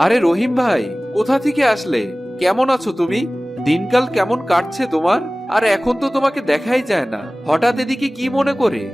আরে রহিম ভাই কোথা থেকে আসলে? কেমন আছো তুমি? দিনকাল কেমন কাটছে তোমার? আর এখন তো তোমাকে দেখাই যায় না। হঠাৎ এদিকে কি মনে করে?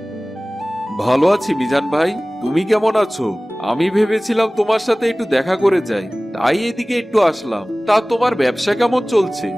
ভালো আছি মিজান ভাই তুমি কেমন আছো? আমি ভেবেছিলাম তোমার সাথে একটু দেখা করে যাই তাই এদিকে একটু আসলাম। তা তোমার ব্যবসা কেমন চলছে?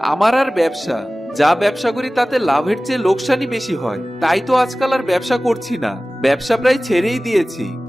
আমার আর ব্যবসা। যা ব্যবসা করি তাতে লাভের চেয়ে লোকসানই বেশি হয়। তাই তো আজকাল আর ব্যবসা করছি না। ব্যবসা প্রায় ছেড়েই দিয়েছি।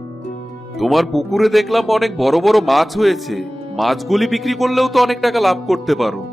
তোমার পুকুরে দেখলাম অনেক বড় বড় মাছ হয়েছে। মাছগুলি বিক্রি করলেও তো অনেক টাকা লাভ করতে পারো।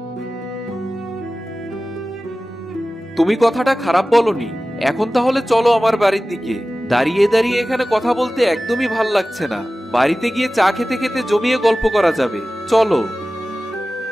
তুমি কথাটা খারাপ বলনি। এখন তাহলে চলো আমার বাড়ির দিকে। দাঁড়িয়ে দাঁড়িয়ে এখানে কথা বলতে একদমই ভালো লাগছে না। বাড়িতে গিয়ে চা খেতে খেতে জমিয়ে গল্প করা যাবে। চলো।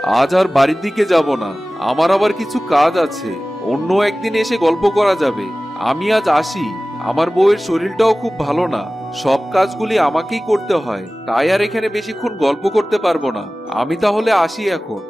আজ আর বাড়ির দিকে যাব না। আমার আবার কিছু কাজ আছে। অন্য একদিন এসে গল্প করা যাবে। আমি আজ আসি। আমার বউয়ের শরীরটাও খুব ভালো না। সব কাজগুলি আমাকেই করতে হয়, তাই আর এখানে বেশিক্ষণ গল্প করতে পারব না। আমি তাহলে আসি এখন।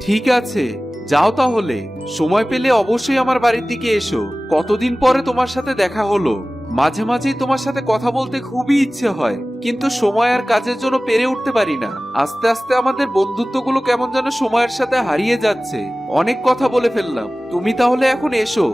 ঠিক আছে, যাও তাহলে। সময় পেলে অবশ্যই আমার বাড়ির দিকে এসো। কতদিন পরে তোমার সাথে দেখা হলো? মাঝে মাঝেই তোমার সাথে কথা বলতে খুবই ইচ্ছে হয়, কিন্তু সময় আর কাজের জন্য পেরে উঠতে পারি না। আস্তে আস্তে আমাদের বন্ধুত্বগুলো কেমন যেন সময়ের সাথে হারিয়ে যাচ্ছে। অনেক কথা বলে ফেললাম। তুমি তাহলে এখন এসো।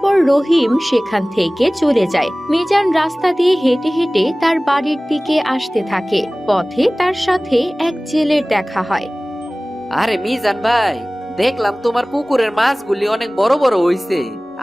তারপর রহিম সেখান থেকে চলে যায়। মিজান রাস্তা দিয়ে হেঁটে হেঁটে তার বাড়ির দিকে আসতে থাকে। পথে তার সাথে এক জেলের দেখা হয়। আরে মিজান ভাই, দেখলাম তোমার পুকুরের মাছগুলি অনেক বড় বড় হইছে।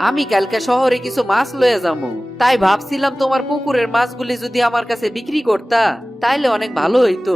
আমি কালকে শহরে কিছু মাছ লয়ে যাব। তাই ভাবছিলাম তোমার পুকুরের মাছগুলি যদি আমার কাছে বিক্রি করতা, তাইলে অনেক ভালো হইতো।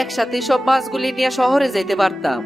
একসাথে সব মাছগুলি নিয়ে শহরে যেতে পারতাম।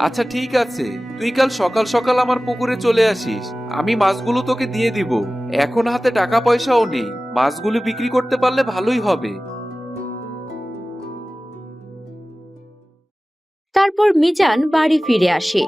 আচ্ছা ঠিক আছে। তুই কাল সকাল সকাল আমার পুকুরে চলে আসিস। আমি মাছগুলো তোকে দিয়ে দিব। এখন হাতে টাকা পয়সাও নেই। মাছগুলো বিক্রি করতে পারলে ভালোই হবে। তারপর মিজান বাড়ি ফিরে আসে।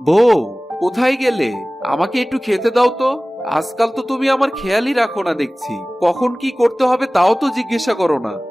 বউ কোথায় গেলে? আমাকে একটু খেতে দাও তো। আজকাল তো তুমি আমার খেয়ালই রাখো না দেখছি। কখন কি করতে হবে তাও তো জিজ্ঞাসা করো না।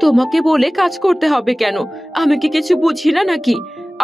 তোমাকে বলে কাজ করতে হবে কেন? আমি কি কিছু বুঝি না নাকি?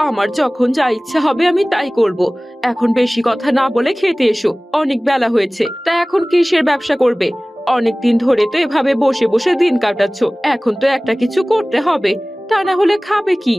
আমার যখন যা ইচ্ছা হবে আমি তাই করব। এখন বেশি কথা না বলে খেতে এসো। অনেক বেলা হয়েছে, তা এখন কিসের ব্যবসা করবে? অনেক দিন ধরে তো এভাবে বসে বসে দিন কাটাচ্ছ, এখন তো একটা কিছু করতে হবে, তা না হলে খাবে কি?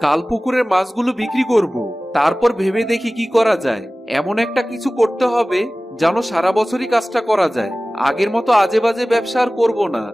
কাল পুকুরের মাছগুলো বিক্রি করব, তারপর ভেবে দেখি কি করা যায়। এমন একটা কিছু করতে হবে, যেন সারা বছরই কাজটা করা যায়। আগের মতো আজে বাজে ব্যবসা আর করব না।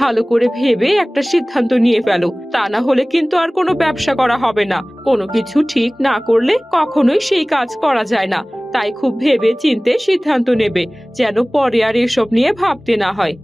ভালো করে ভেবে একটা সিদ্ধান্ত নিয়ে ফেলো। তা না হলে কিন্তু আর কোনো ব্যবসা করা হবে না। কোনো কিছু ঠিক না করলে কখনোই সেই কাজ করা যায় না। তাই খুব ভেবে চিনতে সিদ্ধান্ত নেবে যেন পরে আর এসব নিয়ে ভাবতে না হয়।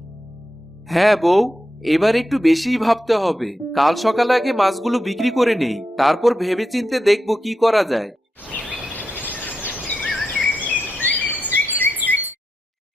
হ্যাঁ বউ এবার একটু বেশিই ভাবতে হবে। কাল সকালে আগে মাছগুলো বিক্রি করে নেই তারপর ভেবে চিনতে দেখব কি করা যায়।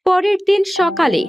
পরের দিন সকালে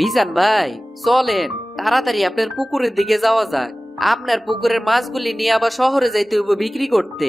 মিজান ভাই, চলেন, তাড়াতাড়ি আপনার পুকুরের দিকে যাওয়া যাক। আপনার পুকুরের মাছগুলি নিয়ে আবার শহরে যাইতে হইব বিক্রি করতে।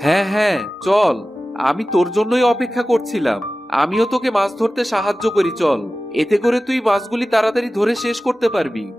হ্যাঁ হ্যাঁ চল, আমি তোর জন্যই অপেক্ষা করছিলাম। আমিও তোকে মাছ ধরতে সাহায্য করি, চল। এতে করে তুই মাছগুলি তাড়াতাড়ি ধরে শেষ করতে পারবি।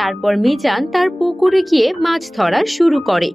তারপর মিজান তার পুকুরে গিয়ে মাছ ধরা শুরু করে।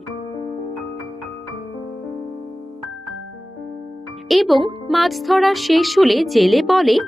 এবং মাছ ধরা শেষ হলে জেলে বলে,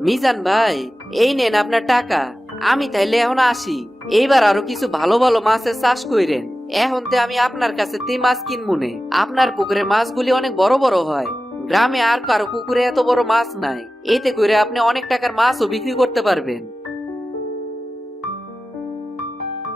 মিজান ভাই, এই নেন আপনার টাকা। আমি তাইলে এখন আসি। এইবার আরও কিছু ভালো ভালো মাছের চাষ কইরেন। এখন তে আমি আপনার কাছে তে মাছ কিনমুনে আপনার পুকুরে মাছগুলি অনেক বড় বড় হয়। গ্রামে আর কারও পুকুরে এত বড় মাছ নাই। এতে করে আপনি অনেক টাকার মাছও বিক্রি করতে পারবেন।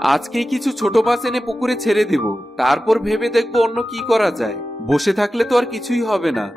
আজকেই কিছু ছোট মাছ এনে পুকুরে ছেড়ে দিব। তারপর ভেবে দেখব অন্য কি করা যায়। বসে থাকলে তো আর কিছুই হবে না।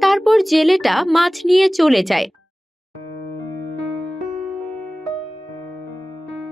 তারপর জেলেটা মাছ নিয়ে চলে যায়।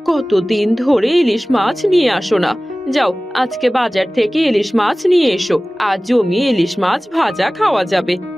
কতদিন ধরে ইলিশ মাছ নিয়ে আসো না। যাও, আজকে বাজার থেকে ইলিশ মাছ নিয়ে এসো। আর জমিয়ে ইলিশ মাছ ভাজা খাওয়া যাবে।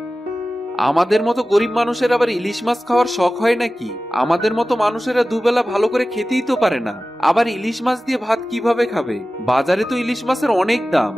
আমাদের মতো গরিব মানুষের আবার ইলিশ মাছ খাওয়ার শখ হয় নাকি? আমাদের মতো মানুষেরা দুবেলা ভালো করে খেতেই তো পারে না। আবার ইলিশ মাছ দিয়ে ভাত কীভাবে খাবে? বাজারে তো ইলিশ মাছের অনেক দাম।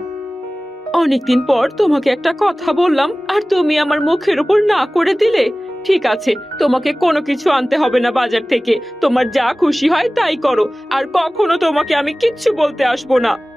অনেকদিন পর তোমাকে একটা কথা বললাম, আর তুমি আমার মুখের উপর না করে দিলে। ঠিক আছে, তোমাকে কোনো কিছু আনতে হবে না বাজার থেকে। তোমার যা খুশি হয় তাই করো, আর কখনো তোমাকে আমি কিচ্ছু বলতে আসব না।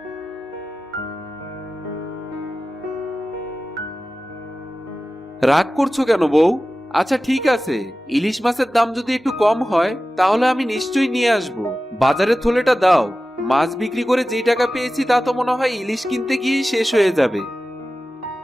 রাগ করছ কেন বউ? আচ্ছা ঠিক আছে। ইলিশ মাছের দাম যদি একটু কম হয় তাহলে আমি নিশ্চয়ই নিয়ে আসব। বাজারের থলেটা দাও। মাছ বিক্রি করে যে টাকা পেয়েছি তা তো মনে হয় ইলিশ কিনতে গিয়েই শেষ হয়ে যাবে।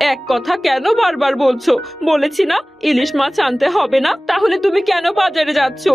এক কথা কেন বারবার বলছো? বলেছি না ইলিশ মাছ আনতে হবে না তাহলে তুমি কেন বাজারে যাচ্ছ?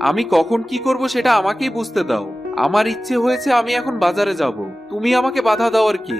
আমি কখন কি করব সেটা আমাকেই বুঝতে দাও। আমার ইচ্ছে হয়েছে আমি এখন বাজারে যাব। তুমি আমাকে বাধা দাও আর কি।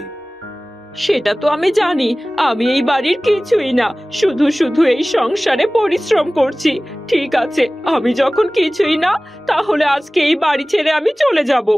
সেটা তো আমি জানি, আমি এই বাড়ির কিছুই না, শুধু শুধু এই সংসারে পরিশ্রম করছি। ঠিক আছে, আমি যখন কিছুই না, তাহলে আজকে এই বাড়ি ছেড়ে আমি চলে যাব।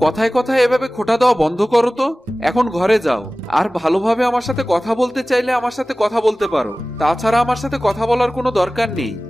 কথায় কথায় এভাবে খোটা দেওয়া বন্ধ করো তো। এখন ঘরে যাও। আর ভালোভাবে আমার সাথে কথা বলতে চাইলে আমার সাথে কথা বলতে পারো। তাছাড়া আমার সাথে কথা বলার কোনো দরকার নেই।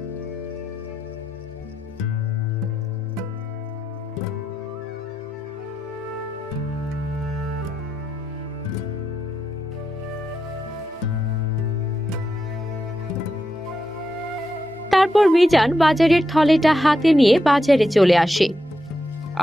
তারপর মিজান বাজারের থলেটা হাতে নিয়ে বাজারে চলে আসে।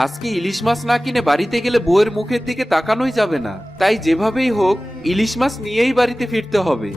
আজকে ইলিশ মাছ না কিনে বাড়িতে গেলে বউয়ের মুখের দিকে তাকানোই যাবে না। তাই যেভাবেই হোক ইলিশ মাছ নিয়েই বাড়িতে ফিরতে হবে।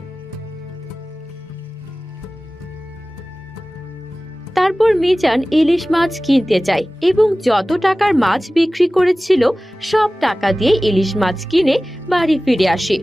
তারপর মিজান ইলিশ মাছ কিনতে যায় এবং যত টাকার মাছ বিক্রি করেছিল সব টাকা দিয়ে ইলিশ মাছ কিনে বাড়ি ফিরে আসে।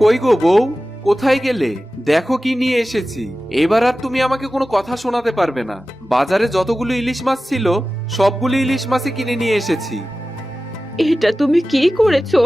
কই গো বউ? কোথায় গেলে? দেখো কি নিয়ে এসেছি। এবার আর তুমি আমাকে কোনো কথা শোনাতে পারবে না। বাজারে যতগুলো ইলিশ মাছ ছিল, সবগুলো ইলিশ মাছই কিনে নিয়ে এসেছি। এটা তুমি কি করেছ?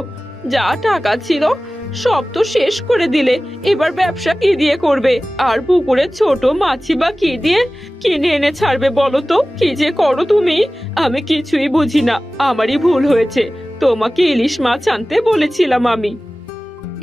যা টাকা ছিল, সব তো শেষ করে দিলে। এবার ব্যবসা কি দিয়ে করবে? আর পুকুরে ছোট মাছি বা কি দিয়ে কিনে এনে ছাড়বে বলো তো? কি যে করো তুমি? আমি কিছুই বুঝি না। আমারই ভুল হয়েছে। তোমাকে ইলিশ মাছ আনতে বলেছিলাম আমি।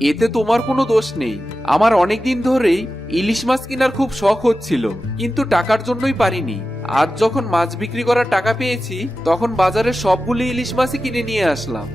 এতে তোমার কোনো দোষ নেই। আমার অনেক দিন ধরেই ইলিশ মাছ কেনার খুব শখ হচ্ছিল কিন্তু টাকার জন্যই পারিনি। আজ যখন মাছ বিক্রি করার টাকা পেয়েছি তখন বাজারে সবগুলো ইলিশ মাছই কিনে নিয়ে আসলাম।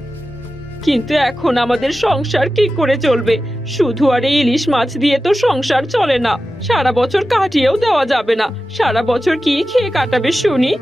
কিন্তু এখন আমাদের সংসার কি করে চলবে? শুধু আর এই ইলিশ মাছ দিয়ে তো সংসার চলে না। সারা বছর কাটিয়েও দেওয়া যাবে না। সারা বছর কি খেয়ে কাটাবে শুনি?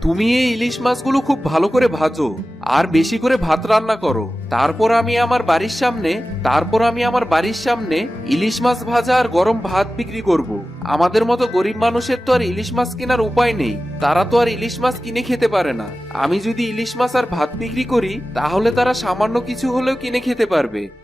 তুমি এই ইলিশ মাছগুলো খুব ভালো করে ভাজো। আর বেশি করে ভাত রান্না করো। তারপর আমি আমার বাড়ির সামনে, তারপর আমি আমার বাড়ির সামনে ইলিশ মাছ ভাজা আর গরম ভাত বিক্রি করব। আমাদের মতো গরিব মানুষের তো আর ইলিশ মাছ কেনার উপায় নেই। তারা তো আর ইলিশ মাছ কিনে খেতে পারে না। আমি যদি ইলিশ মাছ আর ভাত বিক্রি করি, তাহলে তারা সামান্য কিছু হলেও কিনে খেতে পারবে।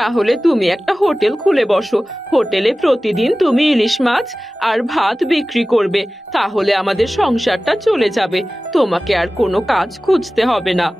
তাহলে তুমি একটা হোটেল খুলে বসো। হোটেলে প্রতিদিন তুমি ইলিশ মাছ আর ভাত বিক্রি করবে। তাহলে আমাদের সংসারটা চলে যাবে। তোমাকে আর কোনো কাজ খুঁজতে হবে না।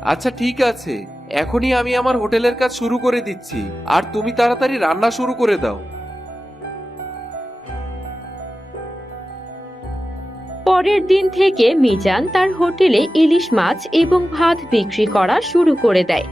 আচ্ছা ঠিক আছে। এখনই আমি আমার হোটেলের কাজ শুরু করে দিচ্ছি। আর তুমি তাড়াতাড়ি রান্না শুরু করে দাও। পরের দিন থেকে মিজান তার হোটেলে ইলিশ মাছ এবং ভাত বিক্রি করা শুরু করে দেয়।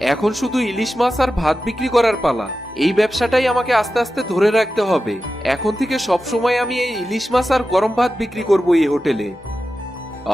এখন শুধু ইলিশ মাছ আর ভাত বিক্রি করার পালা। এই ব্যবসাটাই আমাকে আস্তে আস্তে ধরে রাখতে হবে। এখন থেকে সব সময় আমি এই ইলিশ মাছ আর গরম ভাত বিক্রি করব এই হোটেলে।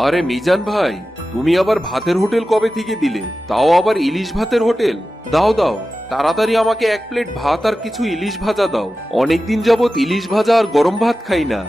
আরে মিজান ভাই, তুমি আবার ভাতের হোটেল কবে থেকে দিলে? তাও আবার ইলিশ ভাতের হোটেল? দাও দাও, তাড়াতাড়ি আমাকে এক প্লেট ভাত আর কিছু ইলিশ ভাজা দাও। অনেকদিন যাবত ইলিশ ভাজা আর গরম ভাত খাই না।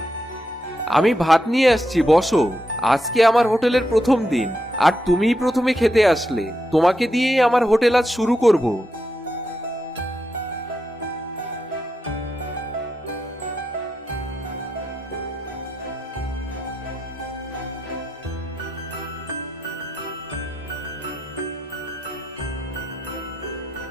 আমি ভাত নিয়ে আসছি, বসো। আজকে আমার হোটেলের প্রথম দিন, আর তুমিই প্রথমে খেতে আসলে। তোমাকে দিয়েই আমার হোটেল আজ শুরু করব।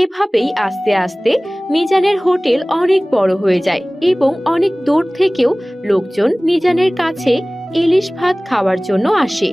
এভাবেই আস্তে আস্তে মিজানের হোটেল অনেক বড় হয়ে যায় এবং অনেক দূর থেকেও লোকজন মিজানের কাছে ইলিশ ভাত খাওয়ার জন্য আসে।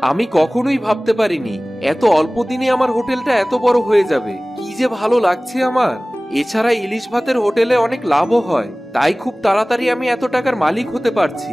আমি কখনোই ভাবতে পারিনি এত অল্প দিনে আমার হোটেলটা এত বড় হয়ে যাবে। কি যে ভালো লাগছে আমার। এছাড়া ইলিশ ভাতের হোটেলে অনেক লাভও হয় তাই খুব তাড়াতাড়ি আমি এত টাকার মালিক হতে পারছি।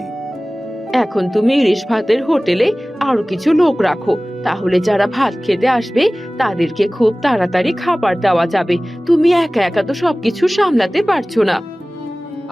এখন তুমি ইলিশ ভাতের হোটেলে আরও কিছু লোক রাখো তাহলে যারা ভাত খেতে আসবে তাদেরকে খুব তাড়াতাড়ি খাবার দেওয়া যাবে। তুমি একা একা তো সবকিছু সামলাতে পারছ না।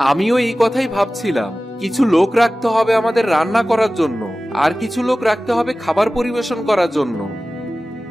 আমিও এই কথাই ভাবছিলাম। কিছু লোক রাখতে হবে আমাদের রান্না করার জন্য আর কিছু লোক রাখতে হবে খাবার পরিবেশন করার জন্য।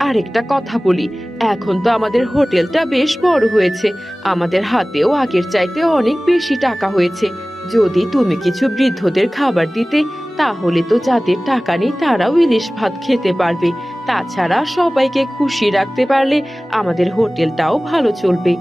আরেকটা কথা বলি এখন তো আমাদের হোটেলটা বেশ বড় হয়েছে। আমাদের হাতেও আগের চাইতে অনেক বেশি টাকা হয়েছে। যদি তুমি কিছু বৃদ্ধদের খাবার দিতে তাহলে তো যাদের টাকা নেই তারাও ইলিশ ভাত খেতে পারবে। তাছাড়া সবাইকে খুশি রাখতে পারলে আমাদের হোটেলটাও ভালো চলবে।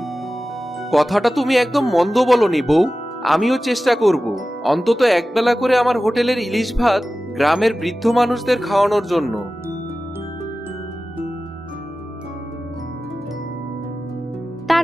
কথাটা তুমি একদম মন্দ বলনি বউ। আমিও চেষ্টা করব। অন্তত একবেলা করে আমার হোটেলের ইলিশ ভাত গ্রামের বৃদ্ধ মানুষদের খাওয়ানোর জন্য।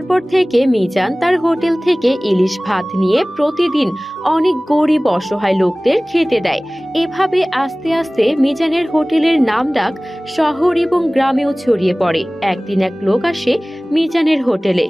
তারপর থেকে মিজান তার হোটেল থেকে ইলিশ ভাত নিয়ে প্রতিদিন অনেক গরিব অসহায় লোকদের খেতে দেয়। এভাবে আস্তে আস্তে মিজানের হোটেলের নাম ডাক শহর এবং গ্রামেও ছড়িয়ে পড়ে। একদিন এক লোক আসে মিজানের হোটেলে।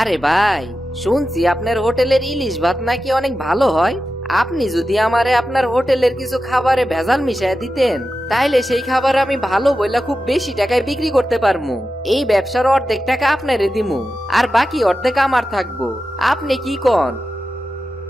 আরে ভাই, শুনছি আপনার হোটেলের ইলিশ ভাত নাকি অনেক ভালো হয়। আপনি যদি আমারে আপনার হোটেলের কিছু খাবারে ভেজাল মিশায় দিতেন, তাইলে সেই খাবার আমি ভালো বইলা খুব বেশি টাকায় বিক্রি করতে পারমু। এই ব্যবসার অর্ধেক টাকা আপনারে দিমু, আর বাকি অর্ধেক আমার থাকব। আপনি কি কন?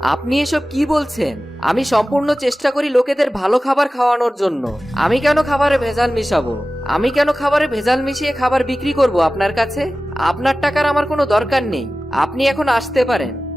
আপনি এসব কি বলছেন? আমি সম্পূর্ণ চেষ্টা করি লোকেদের ভালো খাবার খাওয়ানোর জন্য। আমি কেন খাবারে ভেজাল মিশাবো? আমি কেন খাবারে ভেজাল মিশিয়ে খাবার বিক্রি করব আপনার কাছে? আপনার টাকার আমার কোনো দরকার নেই। আপনি এখন আসতে পারেন।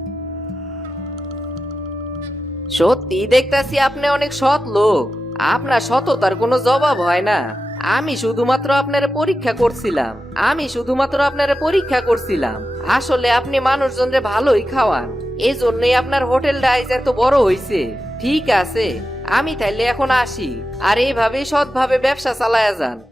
সত্যি দেখতাছি আপনি অনেক সৎ লোক। আপনার সততার কোনো জবাব হয় না। আমি শুধুমাত্র আপনার পরীক্ষা করছিলাম। আমি শুধুমাত্র আপনার পরীক্ষা করছিলাম। আসলে আপনি মানুষজনরে ভালোই খাওয়ান। এই জন্যই আপনার হোটেলটা আজ এত বড় হইছে। ঠিক আছে, আমি তাইলে এখন আসি। আর এইভাবেই সৎভাবে ব্যবসা চালায়া যান।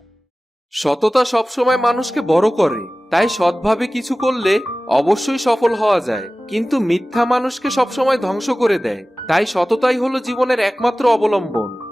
সততা সবসময় মানুষকে বড় করে। তাই সৎভাবে কিছু করলে অবশ্যই সফল হওয়া যায়। কিন্তু মিথ্যা মানুষকে সবসময় ধ্বংস করে দেয়। তাই সততাই হলো জীবনের একমাত্র অবলম্বন।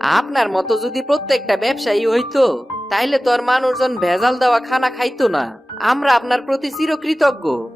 আপনার মতো যদি প্রত্যেকটা ব্যবসায়ী হইতো তাইলে তো আর মানুষজন ভেজাল দেওয়া খানা খাইতো না। আমরা আপনার প্রতি চিরকৃতজ্ঞ।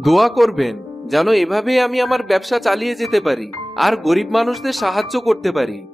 দোয়া করবেন যেন এভাবেই আমি আমার ব্যবসা চালিয়ে যেতে পারি আর গরিব মানুষদের সাহায্য করতে পারি।